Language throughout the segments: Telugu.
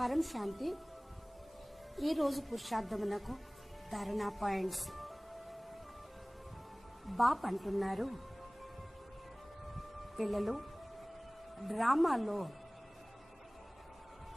పరం శాంతి. ఈరోజు పురుషార్థమునకు ధారణా పాయింట్స్. బాప్ అంటున్నారు. పిల్లలు డ్రామాలో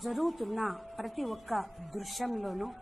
జరుగుతున్న ప్రతి ఒక్క దృశ్యంలోనూ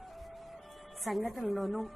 సంఘటనలోనూ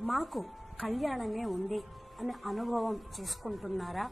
మాకు కళ్యాణమే ఉంది అనే అనుభవం చేసుకుంటున్నారా?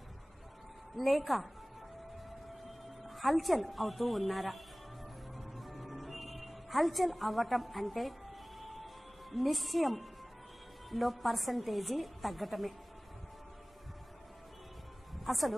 లేక హల్చల్ అవుతూ ఉన్నారా? హల్చల్ అవ్వటం అంటే నిశ్చయంలో పర్సంటేజీ తగ్గటమే. అసలు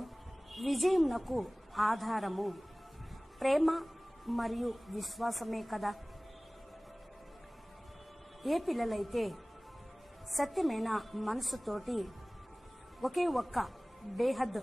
విజయంనకు ఆధారము ప్రేమ మరియు విశ్వాసమే కదా. ఏ పిల్లలైతే సత్యమైన మనసుతోటి ఒకే ఒక్క బేహద్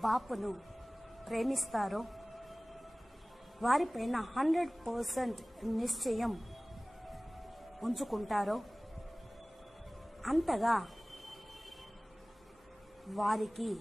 బాపును ప్రేమిస్తారో వారిపైన హండ్రెడ్ పర్సెంట్ నిశ్చయం ఉంచుకుంటారో? అంతగా వారికి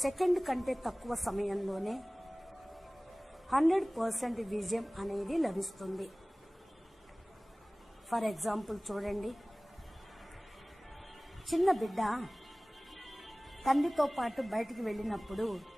సెకండ్ కంటే తక్కువ సమయంలోనే హండ్రెడ్ పర్సెంట్ విజయం అనేది లభిస్తుంది. ఫర్ ఎగ్జాంపుల్ చూడండి. చిన్న బిడ్డ తండ్రితో పాటు బయటికి వెళ్ళినప్పుడు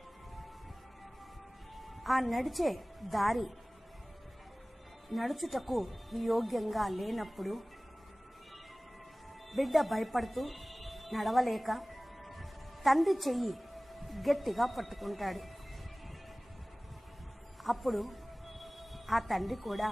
ఆ నడిచే దారి నడుచుటకు యోగ్యంగా లేనప్పుడు బిడ్డ భయపడుతూ నడవలేక తండ్రి చెయ్యి గట్టిగా పట్టుకుంటాడు. అప్పుడు ఆ తండ్రి కూడా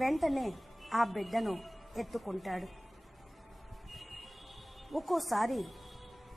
వెంటనే ఆ బిడ్డను ఎత్తుకుంటాడు. ఒక్కోసారి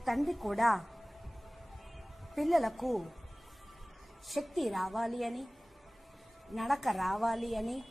తండ్రి కూడా పిల్లలకు శక్తి రావాలి అని నడక రావాలి అని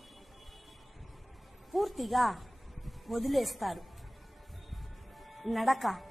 పూర్తిగా వదిలేస్తారు. నడక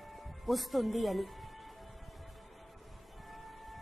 వస్తుంది అని.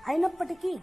అయినప్పటికీ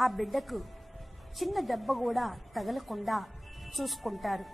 ఆ బిడ్డకు చిన్న దెబ్బ కూడా తగలకుండా చూసుకుంటారు.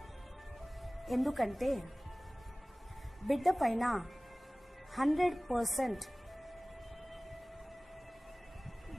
ఎందుకంటే బిడ్డ పైన హండ్రెడ్ పర్సెంట్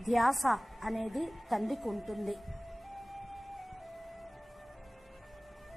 ధ్యాస అనేది తండ్రికి ఉంటుంది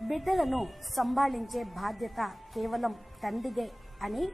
బిడ్డలను సంభాళించే బాధ్యత కేవలం తండ్రిదే అని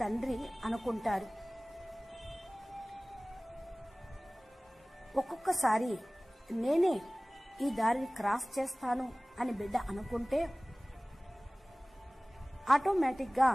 తండ్రి అనుకుంటారు. ఒక్కొక్కసారి నేనే ఈ దారిని క్రాస్ చేస్తాను అని బిడ్డ అనుకుంటే ఆటోమేటిక్గా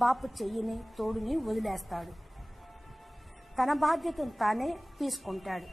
బాపు చెయ్యిని తోడుని వదిలేస్తాడు. తన బాధ్యతను తానే తీసుకుంటాడు.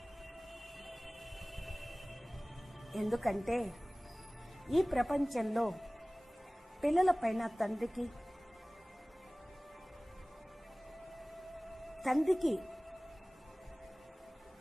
ఎందుకంటే ఈ ప్రపంచంలో పిల్లలపైన తండ్రికి తండ్రికి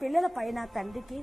పిల్లల పైన తండ్రికి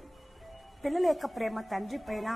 పిల్లల యొక్క ప్రేమ తండ్రి పైన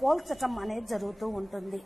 పోల్చటం అనేది జరుగుతూ ఉంటుంది.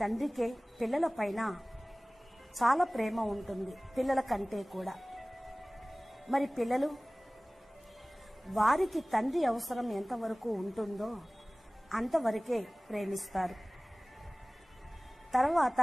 తండ్రికే పిల్లల పైన చాలా ప్రేమ ఉంటుంది పిల్లల కంటే కూడా. మరి పిల్లలు వారికి తండ్రి అవసరం ఎంతవరకు ఉంటుందో అంతవరకే ప్రేమిస్తారు. తర్వాత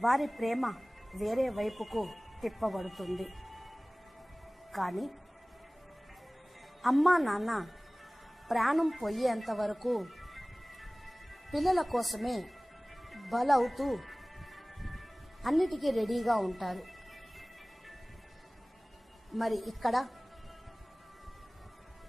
వారి ప్రేమ వేరే వైపుకు తిప్పబడుతుంది. కానీ అమ్మా నాన్న ప్రాణం పోయేంత వరకు పిల్లల కోసమే బలవుతూ అన్నిటికీ రెడీగా ఉంటారు. మరి ఇక్కడ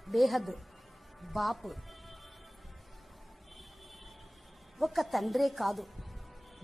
బేహద్ బాపు ఒక్క తండ్రే కాదు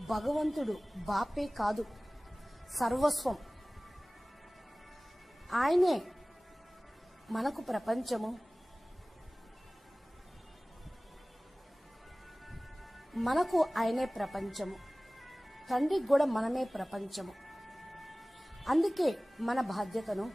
భగవంతుడు బాపే కాదు సర్వస్వం. ఆయనే మనకు ప్రపంచము. మనకు ఆయనే ప్రపంచము. తండ్రికి కూడా మనమే ప్రపంచము. అందుకే మన బాధ్యతను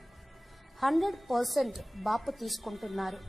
హండ్రెడ్ పర్సెంట్ బాపు తీసుకుంటున్నారు.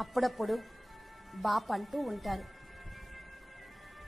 అప్పుడప్పుడు బాప్ అంటూ ఉంటారు.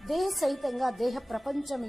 దేహ సహితంగా దేహ ప్రపంచం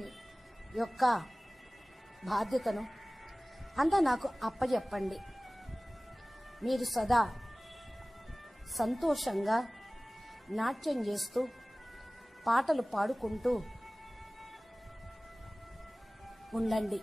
యొక్క బాధ్యతను అంతా నాకు అప్పచెప్పండి మీరు సదా సంతోషంగా నాట్యం చేస్తూ పాటలు పాడుకుంటూ ఉండండి.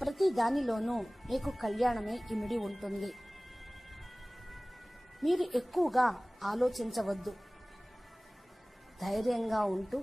ప్రతి దానిలోనూ మీకు కళ్యాణమే ఇమిడి ఉంటుంది. మీరు ఎక్కువగా ఆలోచించవద్దు. ధైర్యంగా ఉంటూ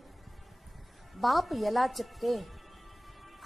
బాపు ఎలా చెప్తే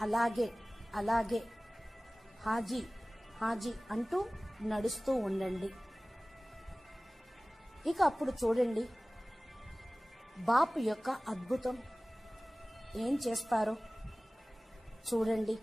అలాగే అలాగే హాజీ హాజీ అంటూ నడుస్తూ ఉండండి. ఇక అప్పుడు చూడండి బాపు యొక్క అద్భుతం. ఏం చేస్తారు? చూడండి.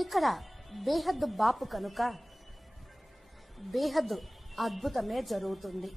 ఇక్కడ బేహద్దు బాపు కనుక బేహద్దు అద్భుతమే జరుగుతుంది.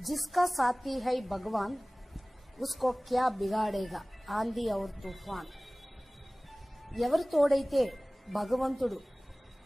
జిస్కా సాతి హై భగవాన్ ఉస్కో క్యా బిగాడేగా ఆంధీ అవర్ తుఫాన్. ఎవరితోడైతే భగవంతుడు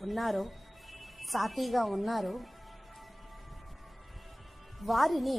ఉన్నారో సాతీగా ఉన్నారో వారిని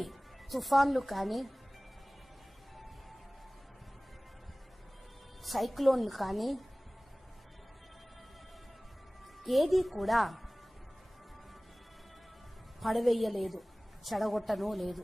తుఫాన్లు కానీ సైక్లోన్లు కానీ ఏది కూడా పడవేయలేదు చెడగొట్టను లేదు.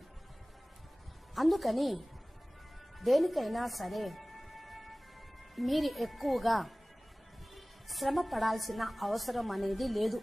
అందుకని దేనికైనా సరే మీరు ఎక్కువగా శ్రమ పడాల్సిన అవసరం అనేది లేదు.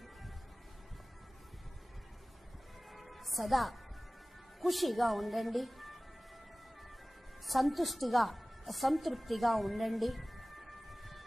సదా ఖుషిగా ఉండండి. సంతుష్టిగా సంతృప్తిగా ఉండండి.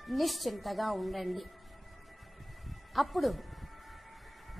నిశ్చింతగా ఉండండి. అప్పుడు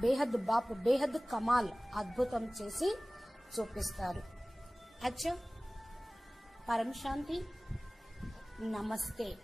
బేహద్ బాపు బేహద్ కమాల్ అద్భుతం చేసి చూపిస్తారు. అచ్చా. పరం శాంతి. నమస్తే.